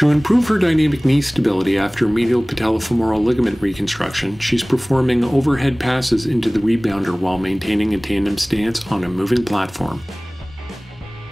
To improve her dynamic knee stability after medial patellofemoral ligament reconstruction, she's performing overhead passes into the rebounder while maintaining a tandem stance on a moving platform.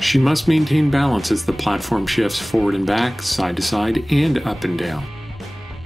She must maintain balance as the platform shifts forward and back, side to side, and up and down.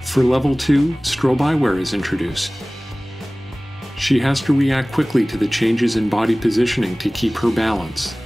For level 2, strobe eyewear is introduced. She has to react quickly to the changes in body positioning to keep her balance.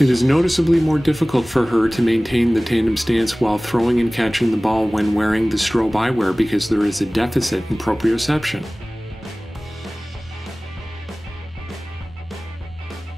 It is noticeably more difficult for her to maintain the tandem stance while throwing and catching the ball when wearing the strobe eyewear because there is a deficit in proprioception.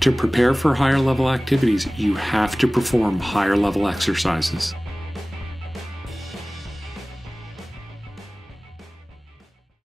To prepare for higher level activities, you have to perform higher level exercises.